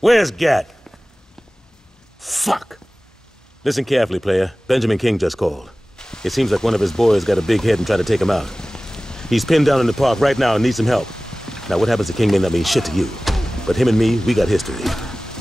Where's Gat? Fuck! Listen carefully, player. Benjamin King just called. It seems like one of his boys got a big head and tried to take him out. He's pinned down in the park right now and needs some help. Now, what happens to King may not mean shit to you. But him and me, we got history.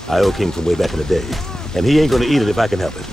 I owe King from way back in the day. And he ain't gonna eat it if I can help it.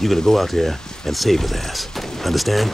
You're gonna go out there and save his ass. Understand?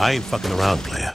I ain't fucking around, player.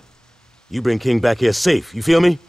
You bring King back here safe, you feel me?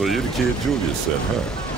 So you're the kid Julius said, huh?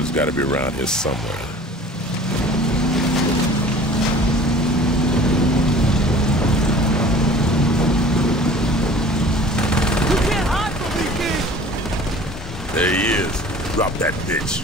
One's got to be around here somewhere. There he is. Drop that bitch.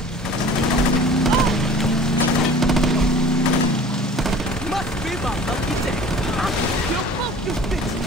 Must be my lucky day. I can kill both you bitches.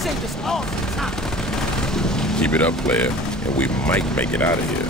It would have saved us all some time. Keep it up, player, and we might make it out of here.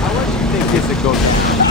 How much you think this would go down?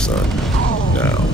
Son. Now,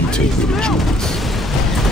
you take me to Julius.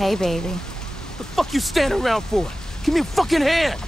Hey, baby. The fuck you standing around for? Give me a fucking hand!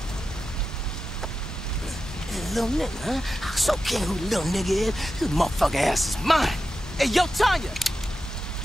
Little nigga, huh? I so care who little nigga is. This motherfucker ass is mine. Hey, yo, Tanya!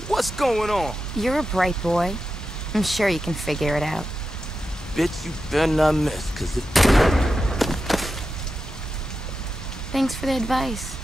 What's going on? You're a bright boy. I'm sure you can figure it out. Bitch, you better not miss, cause it... Thanks for the advice.